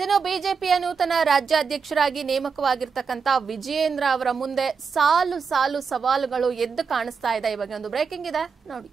ಇನ್ನು ಬಿಜೆಪಿಯ ನೂತನ ರಾಜ್ಯಾಧ್ಯಕ್ಷರಾಗಿ ನೇಮಕವಾಗಿರ್ತಕ್ಕಂಥ ವಿಜಯೇಂದ್ರ ಅವರ ಮುಂದೆ ಸಾಲು ಸಾಲು ಸವಾಲುಗಳು ಎದ್ದು ಕಾಣಿಸ್ತಾ ಇದೆ. ಇವಾಗ ಒಂದು ಬ್ರೇಕಿಂಗ್ ಇದೆ. ನೋಡಿ.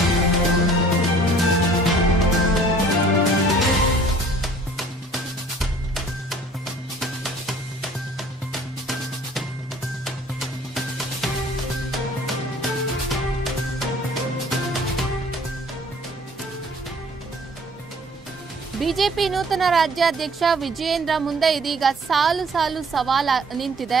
ಬಿಜೆಪಿ ನೂತನ ರಾಜ್ಯಾಧ್ಯಕ್ಷ ವಿಜಯೇಂದ್ರ ಮುಂದೆ ಇದೀಗ ಸಾಲು ಸಾಲು ಸವಾಲ ನಿಂತಿದೆ.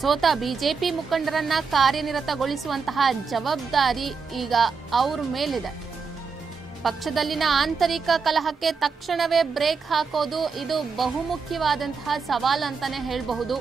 ಸೋತ ಬಿಜೆಪಿ ಮುಖಂಡರನ್ನ ಕಾರ್ಯನಿರತಗೊಳಿಸುವಂತಹ ಜವಾಬ್ದಾರಿ ಈಗ ಅವ್ರ ಮೇಲಿದೆ. ಪಕ್ಷದಲ್ಲಿನ ಆಂತರಿಕ ಕಲಹಕ್ಕೆ ತಕ್ಷಣವೇ ಬ್ರೇಕ್ ಹಾಕೋದು ಇದು ಬಹುಮುಖ್ಯವಾದಂತಹ ಸವಾಲು ಅಂತಾನೆ ಹೇಳಬಹುದು.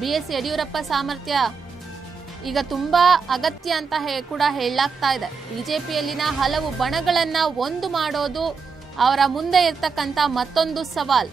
ಬಿಎಸ್ ಯಡಿಯೂರಪ್ಪ ಸಾಮರ್ಥ್ಯ ಈಗ ತುಂಬಾ ಅಗತ್ಯ ಅಂತ ಕೂಡ ಹೇಳಲಾಗ್ತಾ ಇದೆ. ಬಿಜೆಪಿಯಲ್ಲಿನ ಹಲವು ಬಣಗಳನ್ನ ಒಂದು ಮಾಡೋದು ಅವರ ಮುಂದೆ ಇರ್ತಕ್ಕಂಥ ಮತ್ತೊಂದು ಸವಾಲ್.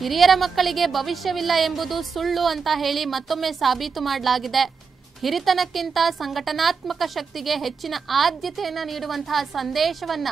ಹಿರಿಯರ ಮಕ್ಕಳಿಗೆ ಭವಿಷ್ಯವಿಲ್ಲ ಎಂಬುದು ಸುಳ್ಳು ಅಂತ ಹೇಳಿ ಮತ್ತೊಮ್ಮೆ ಸಾಬೀತು ಮಾಡಲಾಗಿದೆ. ಹಿರಿತನಕ್ಕಿಂತ ಸಂಘಟನಾತ್ಮಕ ಶಕ್ತಿಗೆ ಹೆಚ್ಚಿನ ಆದ್ಯತೆಯನ್ನು ನೀಡುವಂತಹ ಸಂದೇಶವನ್ನ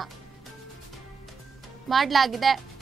ಮಾಡಲಾಗಿದೆ.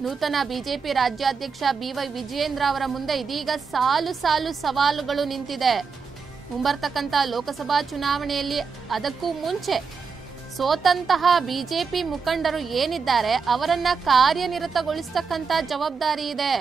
ನೂತನ ಬಿಜೆಪಿ ರಾಜ್ಯಾಧ್ಯಕ್ಷ ಬಿವೈ ವಿಜಯೇಂದ್ರ ಅವರ ಮುಂದೆ ಇದೀಗ ಸಾಲು ಸಾಲು ಸವಾಲುಗಳು ನಿಂತಿದೆ. ಮುಂಬರ್ತಕ್ಕಂಥ ಲೋಕಸಭಾ ಚುನಾವಣೆಯಲ್ಲಿ ಅದಕ್ಕೂ ಮುಂಚೆ ಸೋತಂತಹ ಬಿಜೆಪಿ ಮುಖಂಡರು ಏನಿದ್ದಾರೆ, ಅವರನ್ನ ಕಾರ್ಯನಿರತಗೊಳಿಸ್ತಕ್ಕಂಥ ಜವಾಬ್ದಾರಿ ಇದೆ.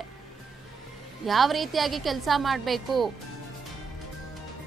ಯಾವ ರೀತಿಯಾಗಿ ಕೆಲಸ ಮಾಡಬೇಕು?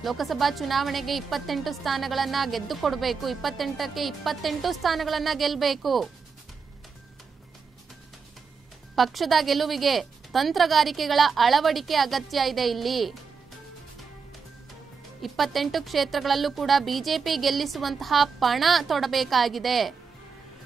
ಲೋಕಸಭಾ ಚುನಾವಣೆಗೆ ಇಪ್ಪತ್ತೆಂಟು ಸ್ಥಾನಗಳನ್ನ ಗೆದ್ದು ಕೊಡಬೇಕು ಇಪ್ಪತ್ತೆಂಟಕ್ಕೆ ಇಪ್ಪತ್ತೆಂಟು ಸ್ಥಾನಗಳನ್ನ ಗೆಲ್ಲಬೇಕು ಪಕ್ಷದ ಗೆಲುವಿಗೆ ತಂತ್ರಗಾರಿಕೆಗಳ ಅಳವಡಿಕೆ ಅಗತ್ಯ ಇದೆ ಇಲ್ಲಿ. ಇಪ್ಪತ್ತೆಂಟು ಕ್ಷೇತ್ರಗಳಲ್ಲೂ ಕೂಡ ಬಿಜೆಪಿ ಗೆಲ್ಲಿಸುವಂತಹ ಪಣ ತೊಡಬೇಕಾಗಿದೆ.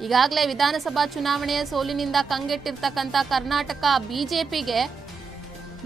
ಈಗಾಗಲೇ ವಿಧಾನಸಭಾ ಚುನಾವಣೆಯ ಸೋಲಿನಿಂದ ಕಂಗೆಟ್ಟಿರ್ತಕ್ಕಂಥ ಕರ್ನಾಟಕ ಬಿಜೆಪಿಗೆ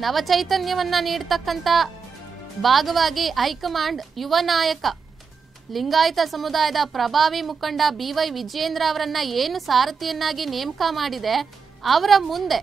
ನವಚೈತನ್ಯವನ್ನ ನೀಡತಕ್ಕಂಥ ಭಾಗವಾಗಿ ಹೈಕಮಾಂಡ್ ಯುವ ನಾಯಕ, ಲಿಂಗಾಯತ ಸಮುದಾಯದ ಪ್ರಭಾವಿ ಮುಖಂಡ ಬಿವೈ ವಿಜಯೇಂದ್ರ ಅವರನ್ನ ಏನು ಸಾರಥಿಯನ್ನಾಗಿ ನೇಮಕ ಮಾಡಿದೆ, ಅವರ ಮುಂದೆ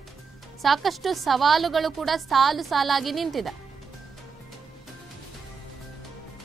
ಸಾಕಷ್ಟು ಸವಾಲುಗಳು ಕೂಡ ಸಾಲು ಸಾಲಾಗಿ ನಿಂತಿದೆ.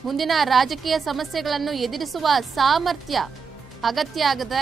ಮುಂದಿನ ರಾಜಕೀಯ ಸಮಸ್ಯೆಗಳನ್ನು ಎದುರಿಸುವ ಸಾಮರ್ಥ್ಯ ಅಗತ್ಯ ಆಗಿದೆ.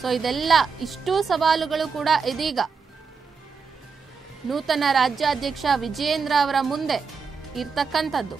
ಸೊ ಇದೆಲ್ಲ ಇಷ್ಟೂ ಸವಾಲುಗಳು ಕೂಡ ಇದೀಗ. ನೂತನ ರಾಜ್ಯಾಧ್ಯಕ್ಷ ವಿಜಯೇಂದ್ರ ಅವರ ಮುಂದೆ ಇರ್ತಕ್ಕಂಥದ್ದು.